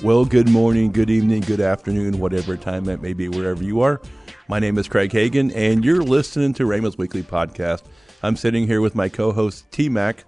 Well, good morning, good evening, good afternoon, whatever time it may be, wherever you are. My name is Craig Hagin, and you're listening to Rhema's Weekly Podcast. I'm sitting here with my co host, T Mac,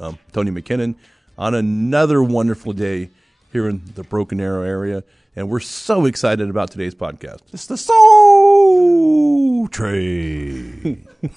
um, Tony McKinnon, on another wonderful day here in the Broken Arrow area. And we're so excited about today's podcast. It's the Soul Train.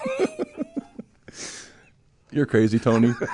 You're crazy, Tony.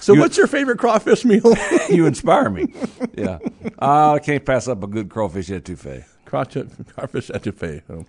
so, what's your favorite crawfish meal? you inspire me. Yeah. Uh, I can't pass up a good crawfish etouffee. Crawfish, crawfish etouffee. Oh.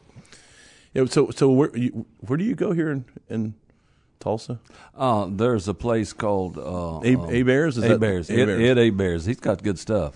Yeah, so, so where, you, where do you go here in, in Tulsa? Uh, there's a place called uh, A, um, a Bears. Is A Bears. Ed, A Bears. He's got good stuff.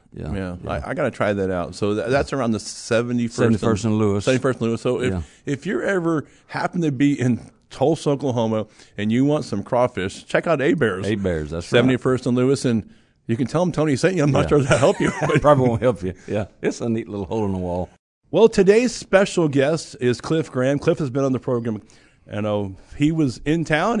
Yeah. Yeah, I, I got to try that out. So that, that's around the seventy first, 71st and Lewis. seventy first and Lewis. So if Yeah. if you're ever happen to be in Tulsa, Oklahoma, and you want some crawfish, check out A Bears. A Bears. That's seventy right. first and Lewis, and you can tell them Tony sent you. I'm not Yeah. sure that'll help you. Probably won't help you. Yeah. It's a neat little hole in the wall. Well, today's special guest is Cliff Graham. Cliff has been on the program. You oh, know, he was in town,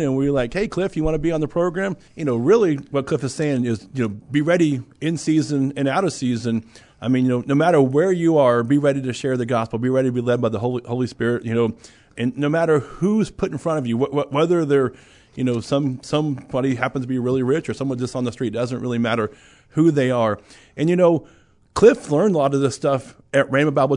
and we were like, "Hey, Cliff, you want to be on the program?" You know, really, what Cliff is saying is, you know, be ready in season and out of season. I mean, you know, no matter where you are, be ready to share the gospel. Be ready to be led by the Holy Holy Spirit. You know, and no matter who's put in front of you, wh- wh- whether they're, you know, some somebody happens to be really rich or someone just on the street, doesn't really matter who they are. And you know, Cliff learned a lot of this stuff at Rhema Bible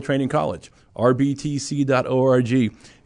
Training College, rbtc.org.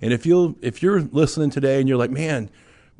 And if you if you're listening today and you're like, man,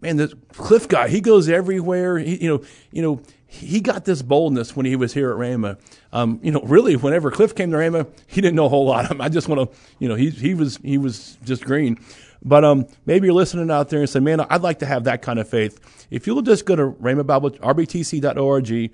man, this Cliff guy, he goes everywhere. He, you know, you know, he got this boldness when he was here at Rhema. Um, you know, really, whenever Cliff came to Rhema, he didn't know a whole lot. I just want to, you know, he he was he was just green. But um, maybe you're listening out there and say, man, I'd like to have that kind of faith. If you'll just go to Rhema Bible, rbtc.org,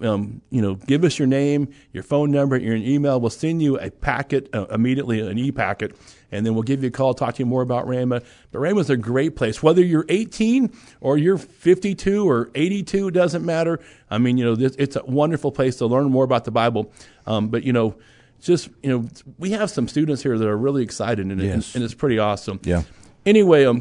um, you know, give us your name, your phone number, your email. We'll send you a packet uh, immediately, an e-packet, and then we'll give you a call, talk to you more about Rhema. But Rhema's a great place. Whether you're 18 or you're 52 or 82, it doesn't matter. I mean, you know, this, it's a wonderful place to learn more about the Bible. Um, but you know, just you know, we have some students here that are really excited, and, Yes. and, and it's pretty awesome. Yeah. Anyway, um,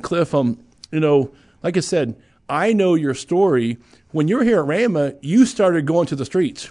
Cliff, um, you know, like I said, I know your story. When you're here at Rhema, you started going to the streets.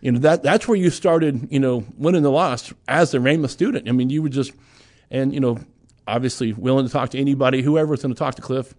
You know that that's where you started. You know, winning the loss as a Rhema student. I mean, you were just, and you know, obviously willing to talk to anybody, whoever's going to talk to Cliff.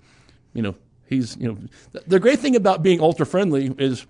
You know, he's you know, th- the great thing about being ultra friendly is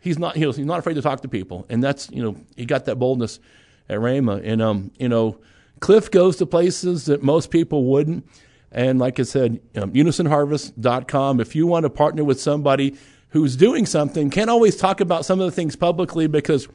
he's not he's not afraid to talk to people, and that's you know he got that boldness at Rhema, and um you know, Cliff goes to places that most people wouldn't. And like I said, um, unisonharvest.com. If you want to partner with somebody who's doing something, can't always talk about some of the things publicly because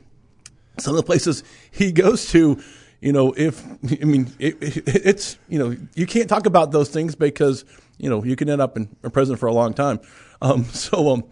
some of the places he goes to, you know, if, I mean, it, it, it's, you know, you can't talk about those things because, you know, you can end up in, prison for a long time. Um, so, um,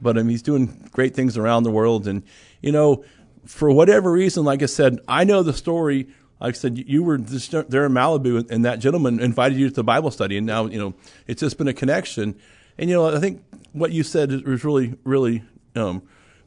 but I mean, he's doing great things around the world. And, you know, for whatever reason, like I said, I know the story. Like I said, you were there in Malibu, and that gentleman invited you to the Bible study, and now you know it's just been a connection. And you know, I think what you said was really, really um,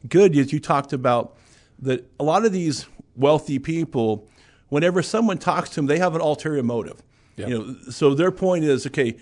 good. Is you talked about that a lot of these wealthy people, whenever someone talks to them, they have an ulterior motive. You know, so their point is, okay,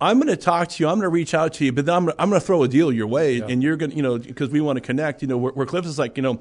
I'm going to talk to you, I'm going to reach out to you, but then I'm, I'm going to throw a deal your way, and you're going, to you know, because we want to connect. You know, where, where Cliff is like, you know,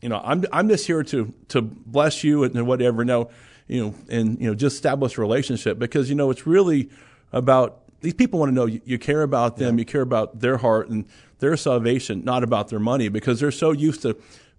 you know, I'm I'm just here to to bless you and whatever. No, you know, and you know, just establish a relationship because you know it's really about these people want to know you, you care about them, you care about their heart and their salvation, not about their money because they're so used to.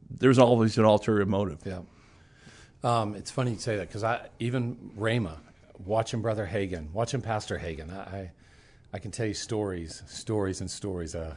There's always an ulterior motive. Yeah. Um, it's funny you say that because I even Rhema, watching Brother Hagin, watching Pastor Hagin, I, I I can tell you stories, stories and stories. Uh,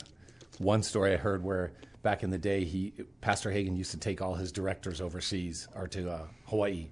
one story I heard where back in the day, he Pastor Hagin used to take all his directors overseas or to uh, Hawaii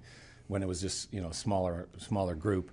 when it was just you know smaller smaller group.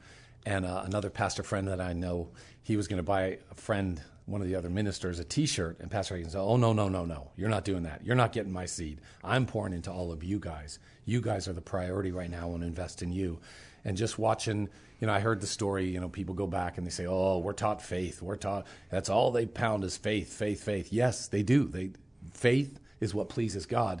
And uh, another pastor friend that I know, he was going to buy a friend, one of the other ministers, a T-shirt, and Pastor Hagin said, "Oh no, no, no, no! You're not doing that. You're not getting my seed. I'm pouring into all of you guys. You guys are the priority right now. To invest in you." And just watching, you know, I heard the story. You know, people go back and they say, "Oh, we're taught faith. We're taught that's all they pound is faith, faith, faith." Yes, they do. They faith is what pleases God.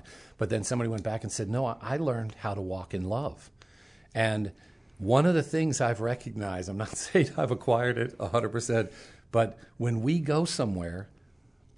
But then somebody went back and said, "No, I I learned how to walk in love." And one of the things I've recognized, I'm not saying I've acquired it 100%, but when we go somewhere,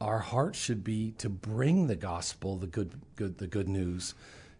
our heart should be to bring the gospel, the good, good, the good news,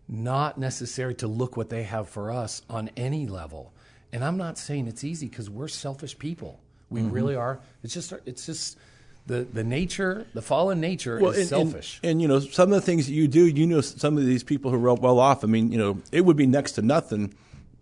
not necessary to look what they have for us on any level. And I'm not saying it's easy because we're selfish people. We Mm-hmm. really are. It's just, it's just the the nature, the fallen nature Well, is and, selfish. And, and, you know, some of the things that you do, you know, some of these people who are well, well off. I mean, you know, it would be next to nothing,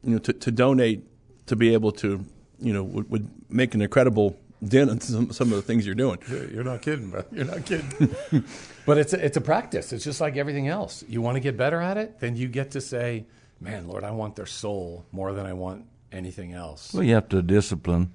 you know, to, to donate to be able to, you know, would, would make an incredible dent in some, some of the things you're doing. You're not kidding, bro. You're not kidding. but it's a, it's a practice. It's just like everything else. You want to get better at it, then you get to say, "Man, Lord, I want their soul more than I want anything else." Well, you have to discipline,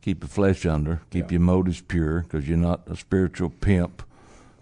keep the flesh under, keep Yeah. your motives pure, because you're not a spiritual pimp,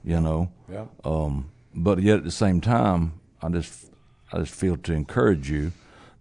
you know. Yeah. Um, but yet at the same time, I just I just feel to encourage you.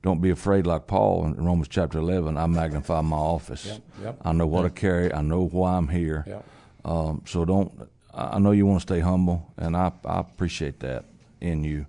Don't be afraid, like Paul in Romans chapter eleven. I magnify my office. Yep, yep. I know what I carry. I know why I'm here. Yep. Um, so don't. I know you want to stay humble, and I I appreciate that in you,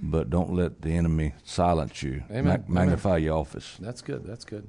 but don't let the enemy silence you. Amen. Ma- Amen. magnify your office. That's good. That's good.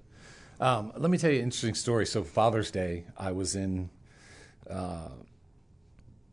Um, let me tell you an interesting story. So Father's Day, I was in uh,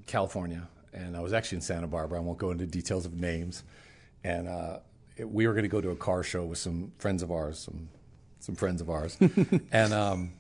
California, and I was actually in Santa Barbara. I won't go into details of names. And uh, we were going to go to a car show with some friends of ours, some some friends of ours, and um,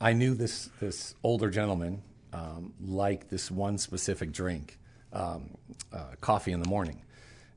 I knew this this older gentleman um, liked this one specific drink, um, uh, coffee in the morning.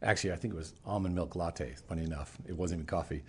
Actually, I think it was almond milk latte. Funny enough, it wasn't even coffee.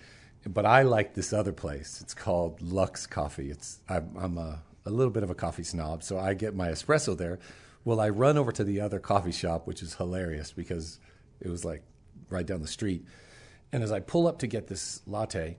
But I liked this other place. It's called Lux Coffee. It's I'm, I'm a, a little bit of a coffee snob, so I get my espresso there. Well, I run over to the other coffee shop, which is hilarious because it was like right down the street. And as I pull up to get this latte,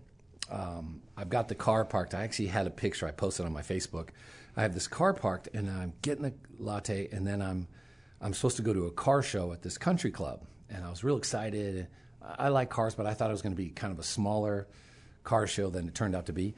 um, I've got the car parked. I actually had a picture I posted on my Facebook. I have this car parked, and I'm getting the latte, and then I'm I'm supposed to go to a car show at this country club, and I was real excited. I I like cars, but I thought it was going to be kind of a smaller car show than it turned out to be.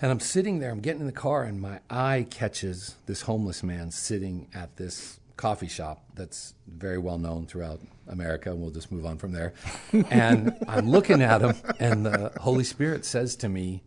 And I'm sitting there, I'm getting in the car, and my eye catches this homeless man sitting at this coffee shop that's very well known throughout America. And we'll just move on from there. and I'm looking at him, and the Holy Spirit says to me,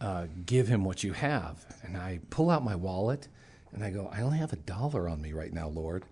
uh, Give him what you have. And I pull out my wallet, and I go, I only have a dollar on me right now, Lord.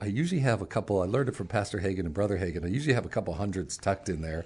I usually have a couple, I learned it from Pastor Hagin and Brother Hagin. I usually have a couple hundreds tucked in there.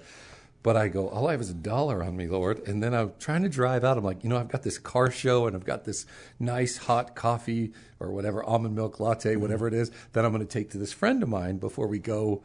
But I go, all I have is a dollar on me, Lord. And then I'm trying to drive out. I'm like, you know, I've got this car show and I've got this nice hot coffee or whatever, almond milk latte, mm-hmm. whatever it is, that I'm going to take to this friend of mine before we go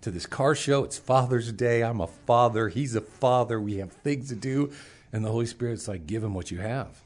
to this car show. It's Father's Day. I'm a father. He's a father. We have things to do. And the Holy Spirit's like, give him what you have.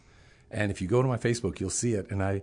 And if you go to my Facebook, you'll see it. And I,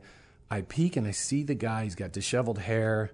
I peek and I see the guy. He's got disheveled hair.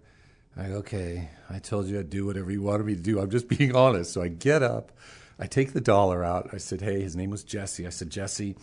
I go, okay, I told you I'd do whatever you wanted me to do. I'm just being honest. So I get up, I take the dollar out. I said, hey, his name was Jesse. I said, Jesse,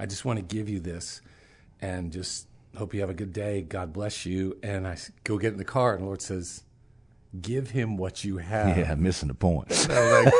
I just want to give you this and just hope you have a good day. God bless you. And I go get in the car, and the Lord says, give him what you have. Yeah, missing the point. Was like,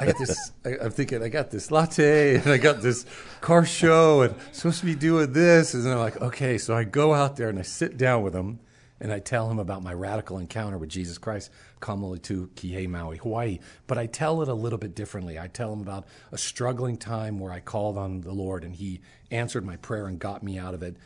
I got this. I, I'm thinking, I got this latte, and I got this car show, and supposed to be doing this. And I'm like, okay. So I go out there and I sit down with him, and I tell him about my radical encounter with Jesus Christ, Kamaole to Kihei Maui, Hawaii. But I tell it a little bit differently. I tell him about a struggling time where I called on the Lord, and He answered my prayer and got me out of it.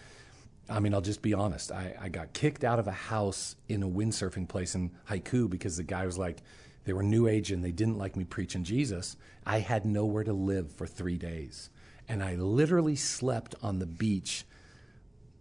I mean, I'll just be honest. I, I got kicked out of a house in a windsurfing place in Haiku because the guy was like, they were new age and they didn't like me preaching Jesus. I had nowhere to live for three days. And I literally slept on the beach.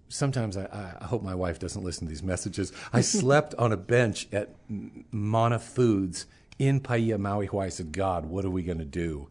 Sometimes I, I hope my wife doesn't listen to these messages. I slept on a bench at Mana Foods in Paia, Maui, Hawaii. I said, God, what are we going to do?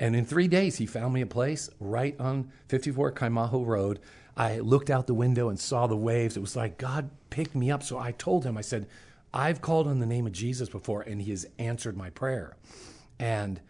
And in three days, he found me a place right on 54 Kaimaho Road. I looked out the window and saw the waves. It was like God picked me up. So I told him, I said, I've called on the name of Jesus before, and he has answered my prayer. And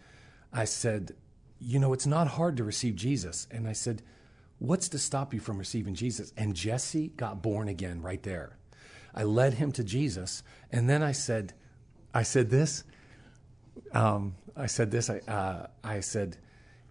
I said, You know, it's not hard to receive Jesus. And I said, What's to stop you from receiving Jesus? And Jesse got born again right there. I led him to Jesus. And then I said, I said this. Um, I said this. I, uh, I said,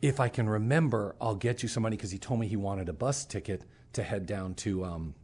if I can remember, I'll get you some money because he told me he wanted a bus ticket to head down to um,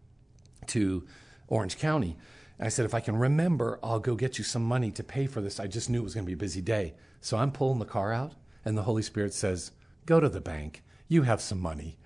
to Orange County. I said, if I can remember, I'll go get you some money to pay for this. I just knew it was going to be a busy day. So I'm pulling the car out, and the Holy Spirit says, Go to the bank. You have some money.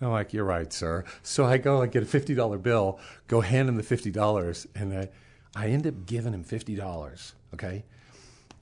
I'm like, you're right, sir. So I go and get a fifty dollar bill, go hand him the fifty dollars, and I, I end up giving him fifty dollars. Okay,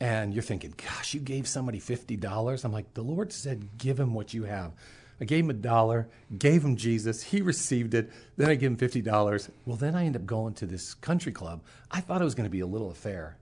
and you're thinking, gosh, you gave somebody fifty dollars. I'm like, the Lord said, give him what you have. I gave him a dollar, gave him Jesus. He received it. Then I give him fifty dollars. Well, then I end up going to this country club. I thought it was going to be a little affair.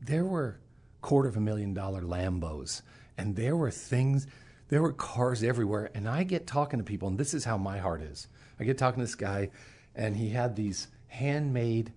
There were quarter of a million dollar Lambos, and there were things there were cars everywhere. And I get talking to people, and this is how my heart is. I get talking to this guy, and he had these handmade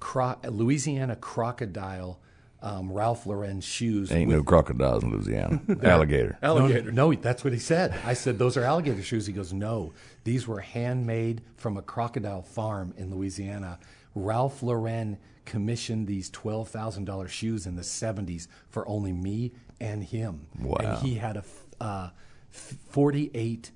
cro- Louisiana crocodile um, Ralph Lauren shoes. Ain't with- no crocodiles in Louisiana. Alligator. Alligator. no, no, that's what he said. I said, Those are alligator shoes. He goes, No, these were handmade from a crocodile farm in Louisiana. Ralph Lauren commissioned these $12,000 shoes in the 70s for only me and him. Wow. And he had a f- uh, 48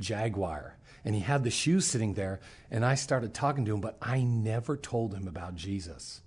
Jaguar. And he had the shoes sitting there. And I started talking to him, but I never told him about Jesus.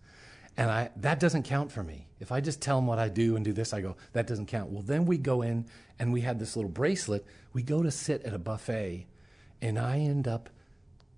And I, that doesn't count for me. If I just tell him what I do and do this, I go, that doesn't count. Well, then we go in and we had this little bracelet. We go to sit at a buffet, and I end up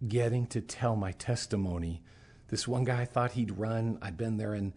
getting to tell my testimony. This one guy thought he'd run. I'd been there in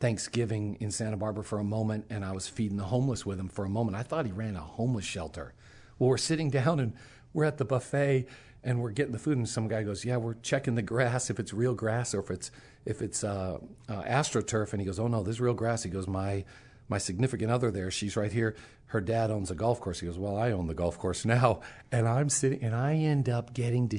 Thanksgiving in Santa Barbara for a moment, and I was feeding the homeless with him for a moment. I thought he ran a homeless shelter. Well, we're sitting down and we're at the buffet and we're getting the food, and some guy goes, "Yeah, we're checking the grass if it's real grass or if it's if it's uh, uh, astroturf." And he goes, "Oh no, this is real grass." He goes, "My my significant other there, she's right here. Her dad owns a golf course." He goes, "Well, I own the golf course now," and I'm sitting and I end up getting to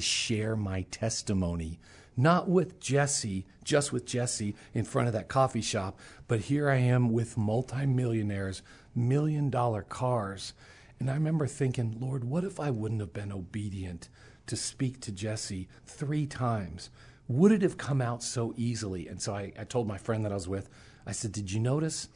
share my testimony. Not with Jesse, just with Jesse in front of that coffee shop, but here I am with multimillionaires, million dollar cars. And I remember thinking, Lord, what if I wouldn't have been obedient to speak to Jesse three times? Would it have come out so easily? And so I, I told my friend that I was with, I said, Did you notice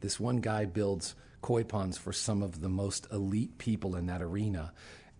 this one guy builds koi ponds for some of the most elite people in that arena?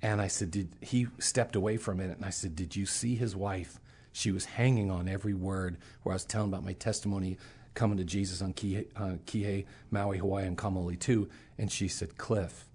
And I said, Did he stepped away for a minute and I said, Did you see his wife? She was hanging on every word where I was telling about my testimony coming to Jesus on Kihei, uh, Kihei Maui, Hawaii, and Kamaole too. And she said, Cliff,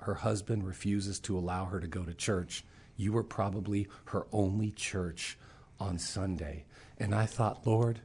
her husband refuses to allow her to go to church. You were probably her only church on Sunday. And I thought, Lord,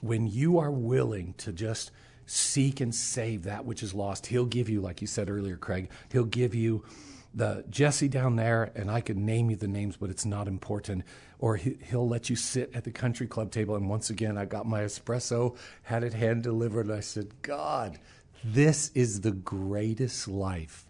when you are willing to just seek and save that which is lost, He'll give you, like you said earlier, Craig, He'll give you the Jesse down there, and I could name you the names, but it's not important. Or he, he'll let you sit at the country club table. And once again, I got my espresso, had it hand delivered, and I said, God, this is the greatest life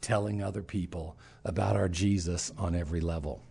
telling other people about our Jesus on every level.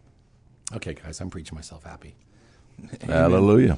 Okay, guys, I'm preaching myself happy. Hallelujah.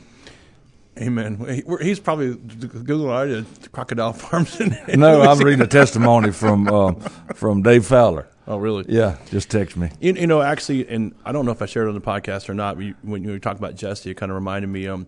Amen. He's probably Google idea crocodile farms. In, No, I'm reading a testimony from uh, from Dave Fowler. Oh, really? Yeah, just text me. You, you know, actually, and I don't know if I shared it on the podcast or not. But you, when you were talking about Jesse, it kind of reminded me. Um,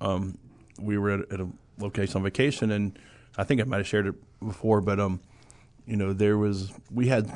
um, we were at, at a location on vacation, and I think I might have shared it before. But um, you know, there was we had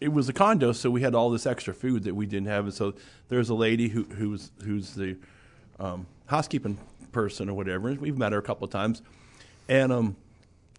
it was a condo, so we had all this extra food that we didn't have, and so there's a lady who who's who's the um, housekeeping person or whatever. and We've met her a couple of times, and um,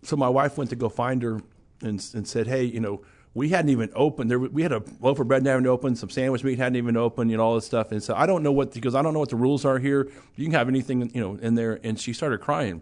so my wife went to go find her and, and said, "Hey, you know, we hadn't even opened. There, we had a loaf of bread hadn't opened, some sandwich meat hadn't even opened, you know, all this stuff." And so I don't know what because I don't know what the rules are here. You can have anything, you know, in there. And she started crying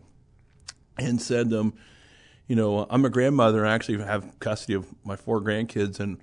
and said, um, "You know, I'm a grandmother. I actually have custody of my four grandkids, and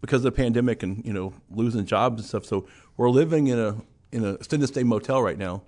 because of the pandemic and you know losing jobs and stuff, so we're living in a in a extended stay motel right now."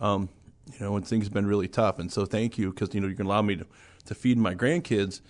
Um, you know, and things have been really tough. And so thank you because, you know, you can allow me to, to feed my grandkids.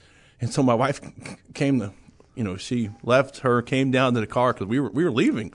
And so my wife came to, you know, she left her, came down to the car because we were, we were leaving.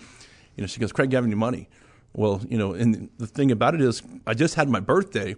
You know, she goes, Craig, you have any money? Well, you know, and the thing about it is I just had my birthday.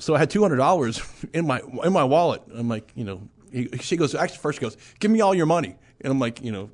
So I had $200 in my, in my wallet. I'm like, you know, he, she goes, actually first she goes, give me all your money. And I'm like, you know,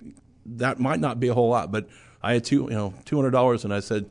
that might not be a whole lot, but I had two, you know, $200 and I said,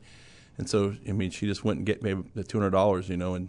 and so, I mean, she just went and get me the two hundred dollars, you know, and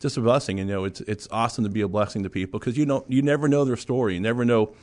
just a blessing. You know, it's it's awesome to be a blessing to people because you don't you never know their story, you never know,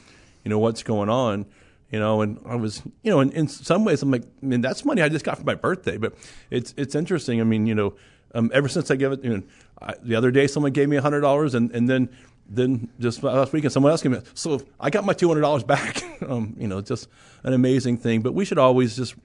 you know, what's going on, you know. And I was, you know, in, in some ways, I'm like, I mean, that's money I just got for my birthday, but it's it's interesting. I mean, you know, um, ever since I gave it, you know, I, the other day someone gave me hundred dollars, and and then then just last weekend, someone else came in. So I got my two hundred dollars back. um, you know, just an amazing thing. But we should always just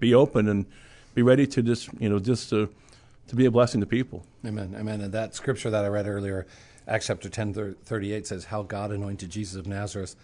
be open and be ready to just you know just to to be a blessing to people. Amen. Amen. And that scripture that I read earlier, Acts chapter 10, 38 says, How God anointed Jesus of Nazareth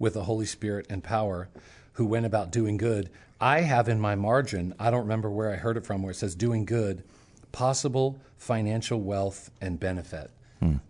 with the Holy Spirit and power, who went about doing good. I have in my margin, I don't remember where I heard it from, where it says doing good, possible financial wealth and benefit.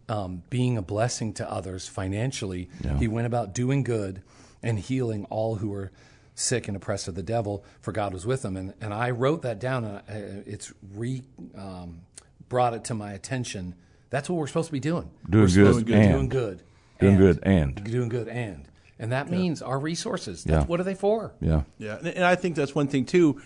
Um, being a blessing to others financially, Yeah. he went about doing good and healing all who were sick and oppressed of the devil, for God was with him. And, and I wrote that down, and I, it's re um, brought it to my attention. That's what we're supposed to be doing. Doing we're good to be and- doing good, Doing and- good and. doing good, and and that means our resources. That's, Yeah. What are they for? Yeah. Yeah, and, and I think that's one thing too.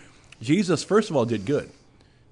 Jesus, first of all, did good,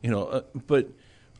you know, uh, but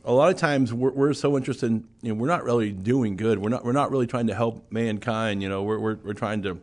a lot of times we're, we're so interested in, you know, we're not really doing good. We're not, we're not really trying to help mankind. You know, we're, we're, we're trying to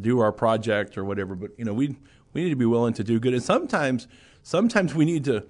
do our project or whatever. But you know, we we need to be willing to do good, and sometimes, sometimes we need to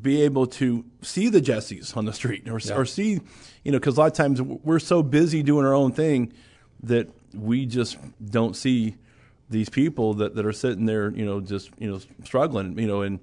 be able to see the Jessies on the street or, or see, you know, because a lot of times we're so busy doing our own thing that we just don't see these people that, that are sitting there, you know, just, you know, struggling, you know, and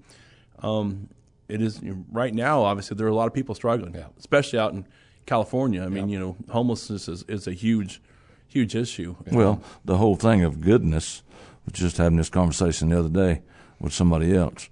um, it is you know, right now, obviously, there are a lot of people struggling, Yeah. especially out in California. I mean, you know, homelessness is, is a huge, huge issue. Well, the whole thing of goodness, was just having this conversation the other day with somebody else.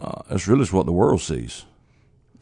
Uh, it's really what the world sees.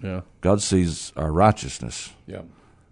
Yeah. God sees our righteousness Yeah.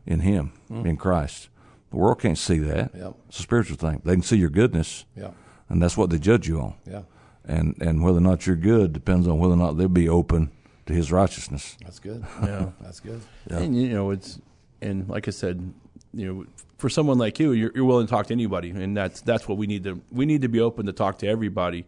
in Him, in Christ. The world can't see that. Yep. It's a spiritual thing. They can see your goodness, Yeah. and that's what they judge you on. Yeah. And and whether or not you're good depends on whether or not they'll be open to His righteousness. That's good. Yeah. That's good. And you know, it's and like I said, you know, for someone like you, you're, you're willing to talk to anybody, and that's that's what we need to we need to be open to talk to everybody.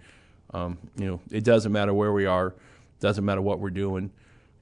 Um, you know, it doesn't matter where we are, doesn't matter what we're doing,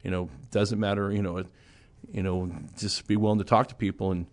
you know, doesn't matter. You know, you know, just be willing to talk to people and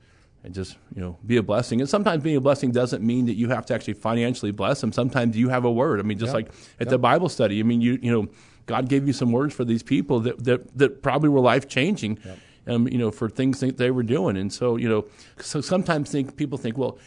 and just you know be a blessing. And sometimes being a blessing doesn't mean that you have to actually financially bless them. Sometimes you have a word. I mean, just Yeah. like at the Bible study. I mean, you you know, God gave you some words for these people that that, that probably were life changing. Um, you know, for things that they were doing, and so you know, so sometimes think people think, well,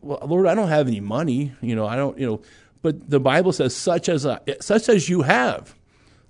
well, Lord, I don't have any money. You know, I don't. You know, but the Bible says, such as a, such as you have,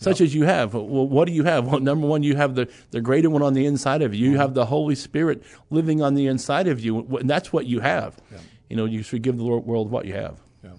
such as you have. Well, what do you have? Well, number one, you have the the greater one on the inside of you. You have the Holy Spirit living on the inside of you, and that's what you have. You know, you should give the world what you have. Yeah.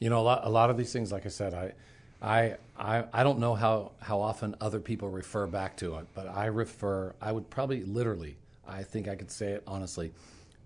You know, a lot, a lot of these things, like I said, I, I, I, I don't know how, how often other people refer back to it, but I refer, I would probably literally, I think I could say it honestly,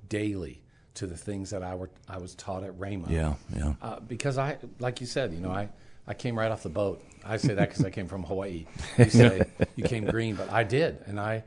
daily to the things that I were, I was taught at Rhema. Yeah, yeah. Uh, because I, like you said, you know, I, I came right off the boat. I say that because I came from Hawaii. You say you came green, but I did, and I,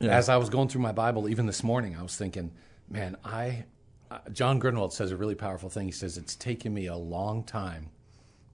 as I was going through my Bible, even this morning, I was thinking, man, I, uh, John Grunwald says a really powerful thing. He says it's taken me a long time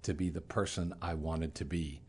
to be the person I wanted to be,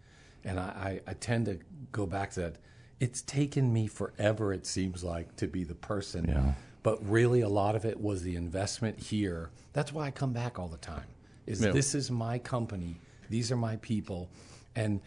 and I, I, I tend to go back to that. It's taken me forever. It seems like to be the person. Yeah. But really, a lot of it was the investment here. That's why I come back all the time. Is Yeah. this is my company? These are my people, and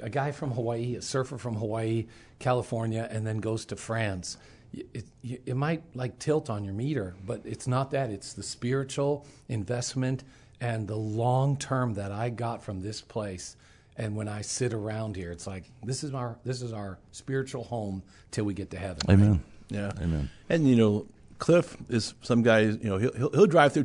a guy from Hawaii, a surfer from Hawaii, California, and then goes to France. It, it, it might like tilt on your meter, but it's not that. It's the spiritual investment and the long term that I got from this place. And when I sit around here, it's like this is our this is our spiritual home till we get to heaven. Amen. Yeah. Amen. And you know, Cliff is some guy. You know, he'll, he'll he'll drive through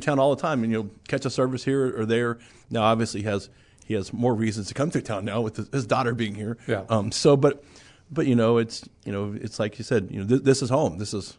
town all the time, and you'll catch a service here or there. Now, obviously, he has he has more reasons to come through town now with his, his daughter being here. Yeah. Um. So, but but you know, it's you know, it's like you said. You know, this, this is home. This is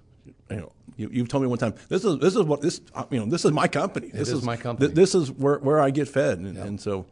you know. You, you've told me one time. This is this is what this uh, you know. This is my company. This is my company. th- this is where where I get fed, and, and so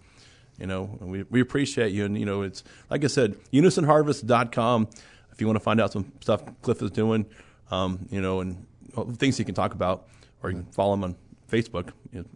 you know we, we appreciate you and you know it's like i said unisonharvest.com if you want to find out some stuff cliff is doing um, you know and well, things he can talk about or you can follow him on facebook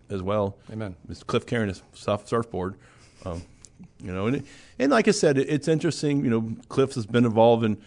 as well Amen. it's cliff carrying his stuff surfboard um, you know and, and like i said it, it's interesting you know cliff has been involved in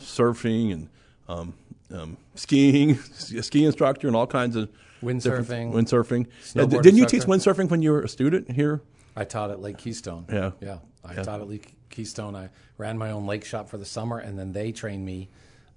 surfing and um, um, skiing a ski instructor and all kinds of Windsurfing, windsurfing Yeah, didn't you teach windsurfing when you were a student here I taught at Lake Keystone. Yeah. yeah. I Yeah. taught at Lake Keystone. I ran my own lake shop for the summer, and then they trained me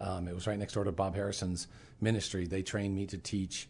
Um, it was right next door to Bob Harrison's ministry. They trained me to teach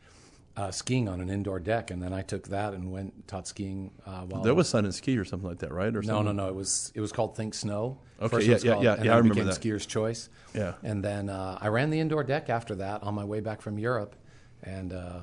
uh, skiing on an indoor deck, and then I took that and went taught skiing. Uh, while There was Sun and Ski or something like that, right? Or no, something? no, no. It was it was called Think Snow. Okay, First yeah, yeah, called- yeah, and yeah, I it remember that. Skier's Choice. Yeah. And then uh, I ran the indoor deck after that on my way back from Europe, and uh,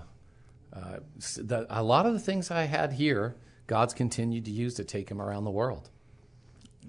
uh, the, a lot of the things I had here, God's continued to use to take him around the world.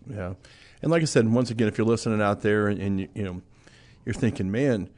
Yeah, and like I said, once again, if you're listening out there and, and you, you know you're thinking, man,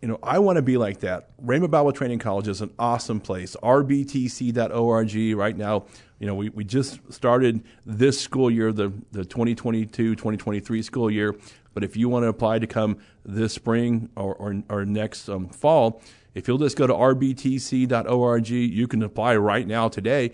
you know, I want to be like that. Rhema Bible Training College is an awesome place. rbtc.org. Right now, you know, we, we just started this school year, the the 2022-2023 school year. But if you want to apply to come this spring or or, or next um, fall, if you'll just go to rbtc.org, you can apply right now today.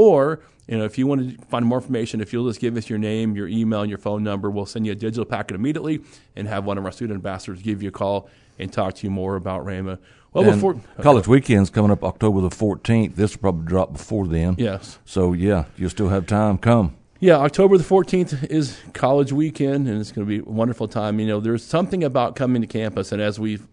Or, you know, if you want to find more information, if you'll just give us your name, your email, and your phone number, we'll send you a digital packet immediately and have one of our student ambassadors give you a call and talk to you more about Rhema. Well, And before college weekend's coming up October the 14th. This will probably drop before then. yes, So, yeah, you'll still have time. Come. yeah, October the fourteenth is college weekend, and it's going to be a wonderful time. You know, there's something about coming to campus, and as we've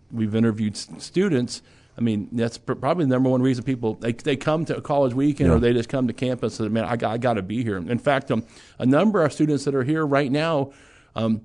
we've interviewed students. I mean, that's pr- probably the number one reason people they they come to a college weekend Yeah. or they just come to campus and man, I got, I got to be here. In fact, um, a number of students that are here right now um,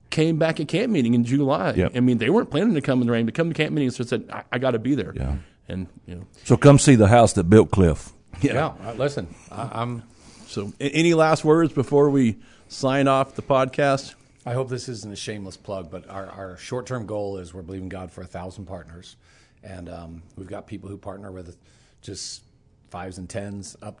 came back at camp meeting in July. Yep. I mean, they weren't planning to come in the rain, but come to camp meeting and so said, I, I got to be there. Yeah. And you know, So, come see the house that built Cliff. Yeah. uh, listen, I, I'm. so any last words before we sign off the podcast? I hope this isn't a shameless plug, but our, our short term goal is we're believing God for a thousand partners, and um, we've got people who partner with just fives and tens up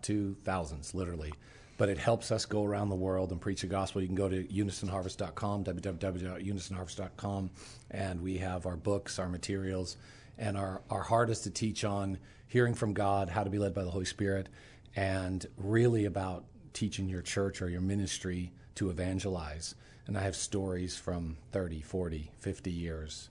to thousands, literally. But it helps us go around the world and preach the gospel. You can go to unisonharvest.com, www.unisonharvest.com, and we have our books, our materials, and our, our heart is to teach on hearing from God, how to be led by the Holy Spirit, and really about teaching your church or your ministry to evangelize. And I have stories from 30, 40, 50 years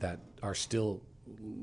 that are still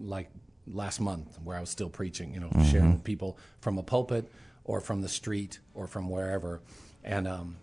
like last month where I was still preaching, you know, sharing with people from a pulpit or from the street or from wherever. And um,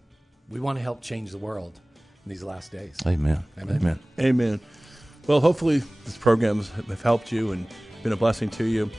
we want to help change the world in these last days. Amen. Amen. Amen. Amen. Well, hopefully this programs have helped you and been a blessing to you.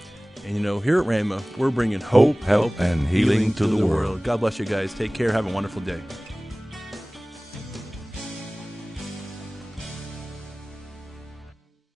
And you know, here at Rhema, we're bringing hope, Hope, help, and healing to the world. God bless you guys. Take care. Have a wonderful day.